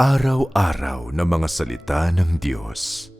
pang-araw-araw na mga salita ng Diyos.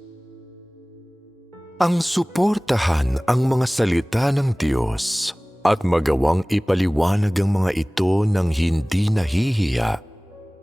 Ang suportahan ang mga salita ng Diyos at magawang ipaliwanag ang mga ito ng hindi nahihiya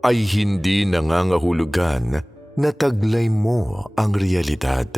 ay hindi nangangahulugan na taglay mo ang realidad.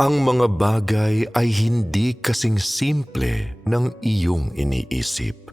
Ang mga bagay ay hindi kasing simple ng iyong iniisip.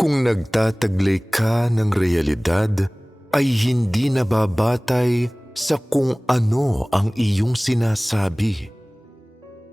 Kung nagtataglay ka ng realidad, ay hindi nababatay sa kung ano ang iyong sinasabi.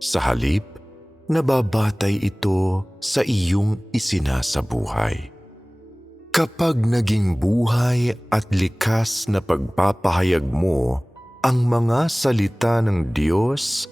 Sa halip, nababatay ito sa iyong isinasabuhay. Kapag naging buhay at likas na pagpapahayag mo ang mga salita ng Diyos,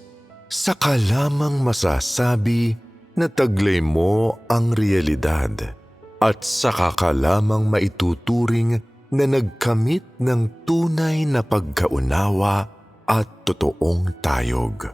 saka lamang masasabi na taglay mo ang realidad at saka ka lamang maituturing na nagkamit ng tunay na pagkaunawa at totoong tayog.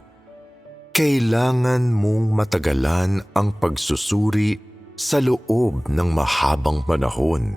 Kailangan mong matagalan ang pagsusuri sa loob ng mahabang panahon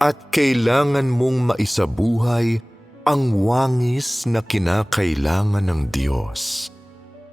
at kailangan mong maisabuhay ang wangis na kinakailangan ng Diyos.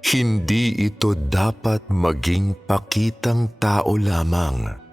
Hindi ito dapat maging pakitang tao lamang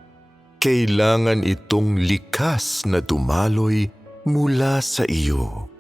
kailangan itong likas na dumaloy mula sa iyo.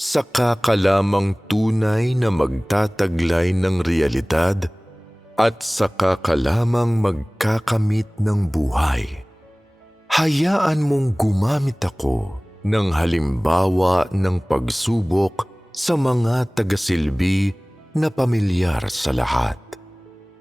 Saka ka lamang tunay na magtataglay ng realidad at saka ka lamang magkakamit ng buhay. Hayaan mong gumamit ako ng halimbawa ng pagsubok sa mga tagasilbi na pamilyar sa lahat.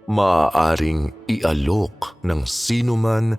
Maaaring ialok ng sinuman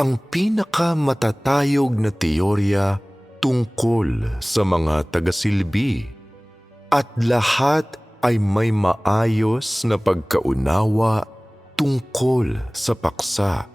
ang pinakamatatayog na teorya tungkol sa mga tagasilbi at lahat ay may maayos na pagkaunawa tungkol sa paksa.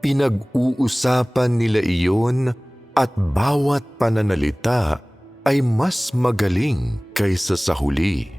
Pinag-uusapan nila iyon at bawat pananalita ay mas magaling kaysa sa huli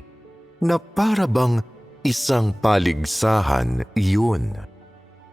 na para bang isang paligsahan iyon.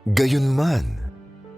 Gayunman,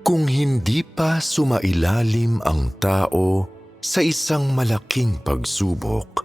kung hindi pa sumailalim ang tao sa isang malaking pagsubok,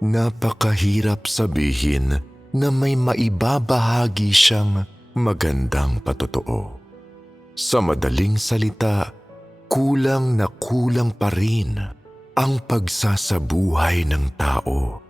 napakahirap sabihin na may maibabahagi siyang magandang patotoo. Sa madaling salita, kulang na kulang pa rin ang pagsasabuhay ng tao.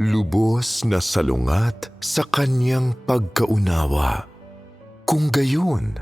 Lubos na salungat sa kanyang pagkaunawa. Kung gayon,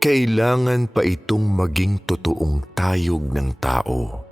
kailangan pa itong maging totoong tayog ng tao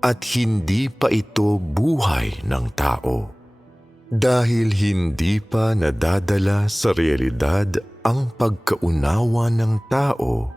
at hindi pa ito buhay ng tao. Dahil hindi pa nadadala sa realidad ang pagkaunawa ng tao,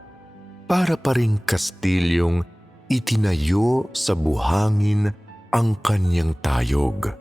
para pa rin kastilyong itinayo sa buhangin ang kanyang tayog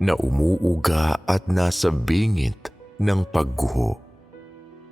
na umuuga at nasa bingit ng pagguho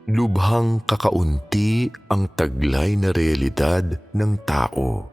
lubhang kakaunti ang taglay na realidad ng tao.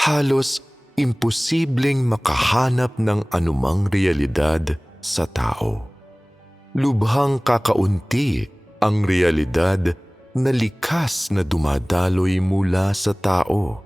Halos imposibleng makahanap ng anumang realidad sa tao. Lubhang kakaunti ang realidad na likas na dumadaloy mula sa tao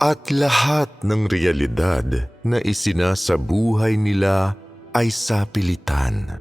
at lahat ng realidad na isinasabuhay nila ay sapilitan.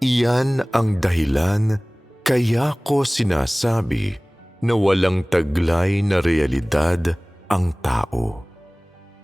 Iyan ang dahilan kaya ko sinasabi na walang taglay na realidad ang tao.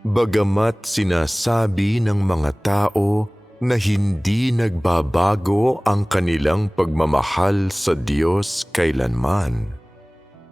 Bagamat sinasabi ng mga tao na hindi nagbabago ang kanilang pagmamahal sa Diyos kailanman,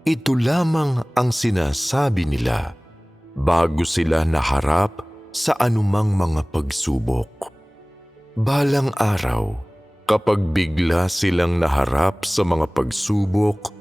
ito lamang ang sinasabi nila bago sila naharap sa anumang mga pagsubok. Balang araw, Kapag bigla silang naharap sa mga pagsubok,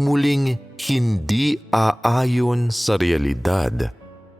muling hindi aayon sa realidad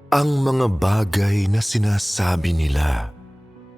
ang mga bagay na sinasabi nila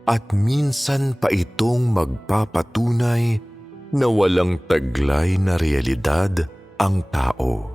at minsan pa itong magpapatunay na walang taglay na realidad ang tao.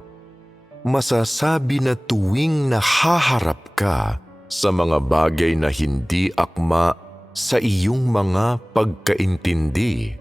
Masasabi na tuwing nahaharap ka sa mga bagay na hindi akma sa iyong mga pagkaintindi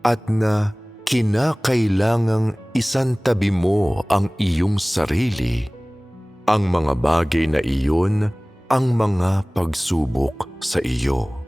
at na kinakailangang isantabi mo ang iyong sarili, Ang mga bagay na iyon ang mga pagsubok sa iyo.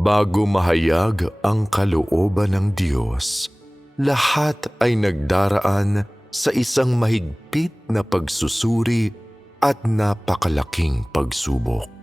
Bago mahayag ang kalooban ng Diyos, lahat ay nagdaraan sa isang mahigpit na pagsusuri at napakalaking pagsubok.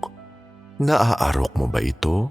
Naaarok mo ba ito?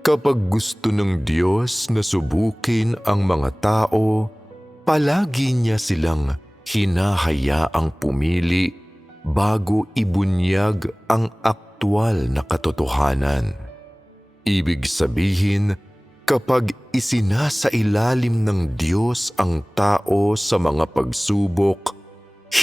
Kapag gusto ng Diyos na subukin ang mga tao, palagi niya silang hinahayaang pumili bago ibunyag ang aktwal na katotohanan. Ibig sabihin, kapag isinasa ilalim ng Diyos ang tao sa mga pagsubok,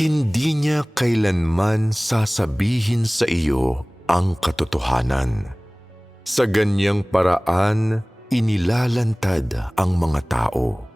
hindi niya kailanman sasabihin sa iyo ang katotohanan. Sa ganyang paraan, inilalantad ang mga tao.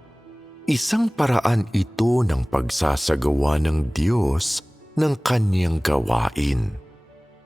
Isang paraan ito ng pagsasagawa ng Diyos ng kanyang gawain.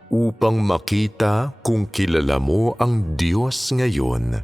Upang makita kung kilala mo ang Diyos ngayon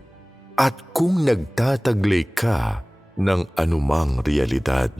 at kung nagtataglay ka ng anumang realidad.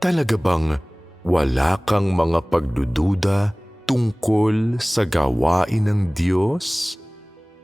Talaga bang wala kang mga pagdududa tungkol sa gawain ng Diyos?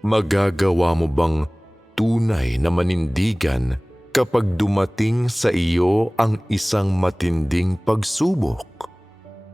Magagawa mo bang tunay na manindigan kapag dumating sa iyo ang isang matinding pagsubok?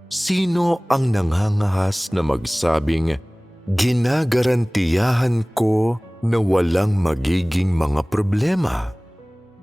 Sino ang nangangahas na magsabing, Ginagarantiyahan ko na walang magiging mga problema?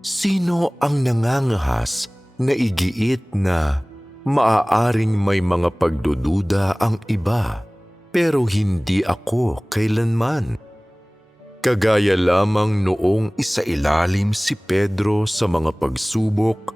Sino ang nangangahas na igiit na maaaring may mga pagdududa ang iba pero hindi ako kailanman? Kagaya lamang noong isailalim si Pedro sa mga pagsubok,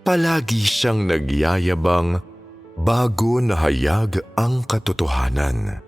palagi siyang nagyayabang bago nahayag ang katotohanan.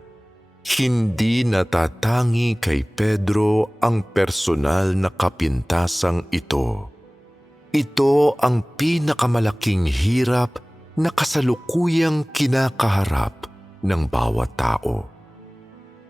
Hindi natatangi kay Pedro ang personal na kapintasang ito. Ito ang pinakamalaking hirap na kasalukuyang kinakaharap ng bawat tao.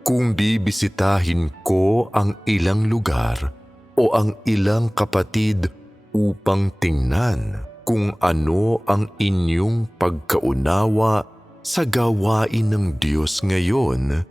Kung bibisitahin ko ang ilang lugar o ang ilang kapatid upang tingnan kung ano ang inyong pagkaunawa sa gawain ng Diyos ngayon,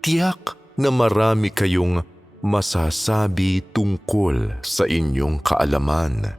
tiyak na marami kayong masasabi tungkol sa inyong kaalaman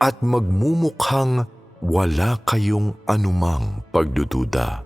at magmumukhang wala kayong anumang pagdududa.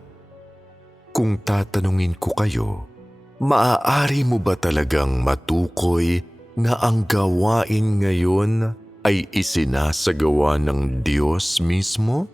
Kung tatanungin ko kayo, Maaari mo ba talagang matukoy na ang gawain ngayon ay isinasagawa ng Diyos mismo?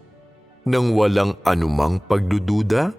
Nang walang anumang pagdududa?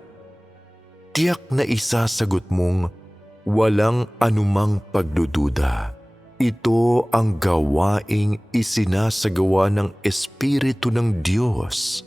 Tiyak na isasagot mong walang anumang pagdududa. Ito ang gawaing isinasagawa ng Espiritu ng Diyos.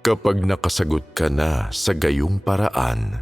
Kapag nakasagot ka na sa gayong paraan,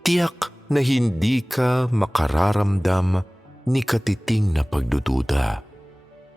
tiyak na hindi ka makararamdam ni katiting na pagdududa.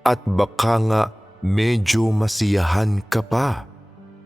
At baka nga medyo masiyahan ka pa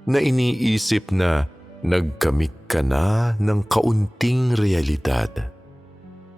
na iniisip na nagkamit ka na ng kaunting realidad.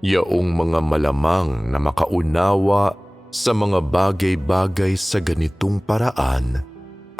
Yaong mga malamang na makaunawa sa mga bagay-bagay sa ganitong paraan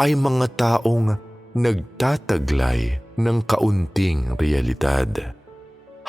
ay mga taong nagtataglay ng kaunting realidad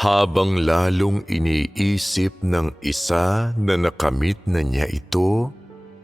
habang lalong iniisip ng isa na nakamit na niya ito,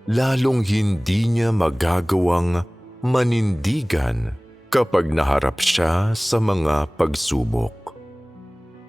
lalong hindi niya magagawang manindigan kapag naharap siya sa mga pagsubok.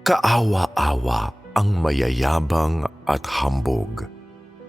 Kaawa-awa ang mayayabang at hambog,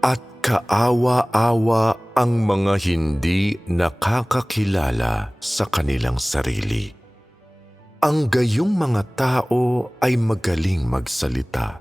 at kaawa-awa ang mga hindi nakakakilala sa kanilang sarili. Ang gayong mga tao ay magaling magsalita,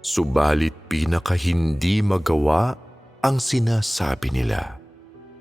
subalit pinaka hindi magawa ang sinasabi nila.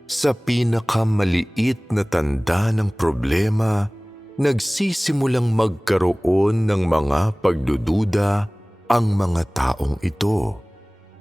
Sa pinakamaliit na tanda ng problema, nagsisimulang magkaroon ng mga pagdududa ang mga taong ito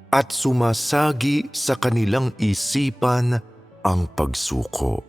at sumasagi sa kanilang isipan ang pagsuko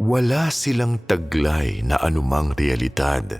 wala silang taglay na anumang realidad.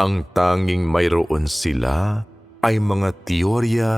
Ang tanging mayroon sila ay mga teorya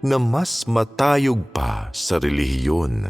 na mas matayog pa sa relihiyon,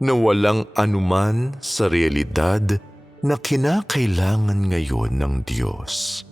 na walang anuman sa realidad na kinakailangan ngayon ng Diyos.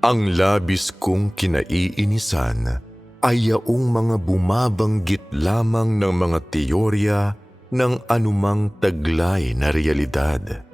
Ang labis kong kinaiinisan ay yaong mga bumabanggit lamang ng mga teorya ng anumang taglay na realidad.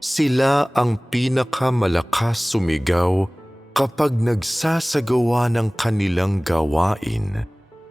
Sila ang pinakamalakas sumigaw kapag nagsasagawa ng kanilang gawain.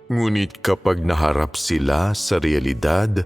Ngunit kapag naharap sila sa realidad,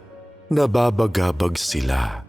nababagabag sila.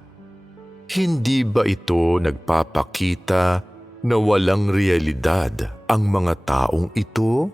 Hindi ba ito nagpapakita na walang realidad ang mga taong ito?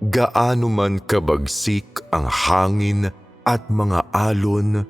Gaano man kabagsik ang hangin at mga alon,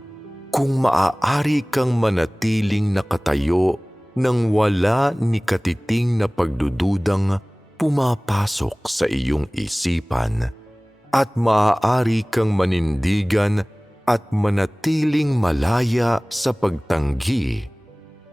kung maaari kang manatiling nakatayo nang wala ni katiting na pagdududang pumapasok sa iyong isipan at maaari kang manindigan at manatiling malaya sa pagtanggi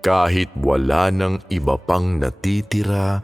kahit wala ng iba pang natitira,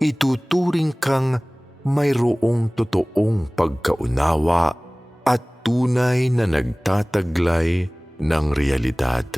ituturing kang mayroong totoong pagkaunawa at tunay na nagtataglay ng realidad.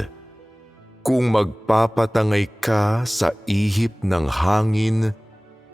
Kung magpapatangay ka sa ihip ng hangin,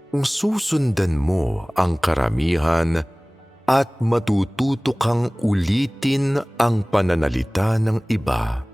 kung susundan mo ang karamihan at matututo kang ulitin ang pananalita ng iba,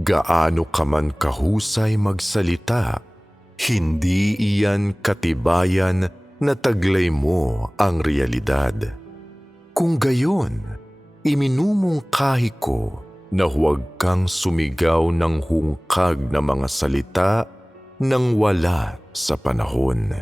gaano ka man kahusay magsalita, hindi iyan katibayan na taglay mo ang realidad. Kung gayon, iminumungkahi ko na huwag kang sumigaw ng hungkag na mga salita nang wala sa panahon.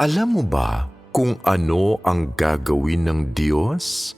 Alam mo ba kung ano ang gagawin ng Diyos?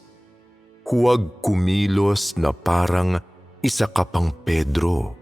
Huwag kumilos na parang isa ka pang Pedro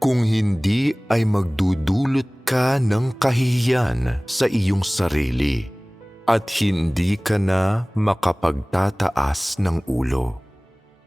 kung hindi ay magdudulot ka ng kahihiyan sa iyong sarili at hindi ka na makapagtataas ng ulo.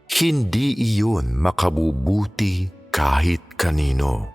Hindi iyon makabubuti kahit kanino.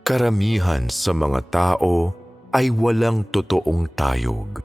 Karamihan sa mga tao ay walang totoong tayog.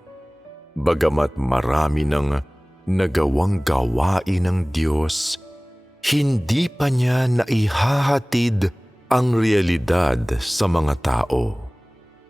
Bagamat marami ng nagawang gawain ng Diyos, hindi pa niya naihahatid ang realidad sa mga tao.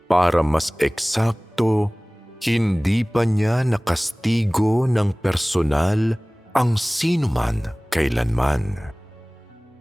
Para mas eksakto, hindi pa niya nakastigo ng personal ang sinuman kailanman.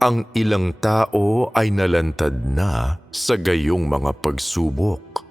Ang ilang tao ay nalantad na sa gayong mga pagsubok.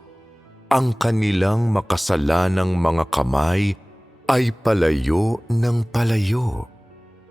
Ang kanilang makasalanang mga kamay ay palayo ng palayo.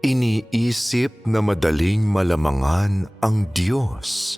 Iniisip na madaling malamangan ang Diyos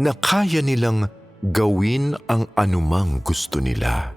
na kaya nilang gawin ang anumang gusto nila.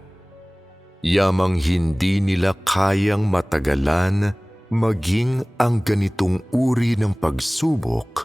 Yamang hindi nila kayang matagalan maging ang ganitong uri ng pagsubok,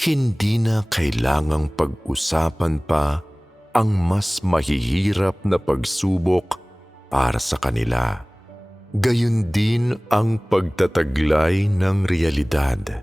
hindi na kailangang pag-usapan pa ang mas mahihirap na pagsubok para sa kanila. Gayun din ang pagtataglay ng realidad.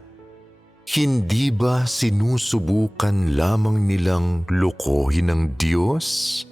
Hindi ba sinusubukan lamang nilang lokohin ng Diyos?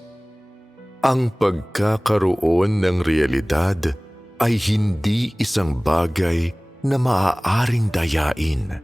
Ang pagkakaroon ng realidad ay hindi isang bagay na maaaring dayain.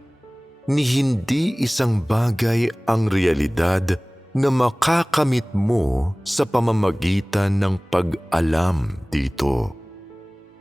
Ni hindi isang bagay ang realidad na makakamit mo sa pamamagitan ng pag-alam dito.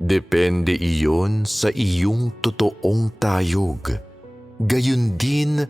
Depende iyon sa iyong totoong tayog. Gayun din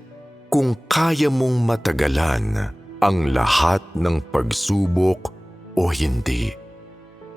kung kaya mong matagalan ang lahat ng pagsubok o hindi.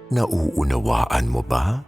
Nauunawaan mo ba?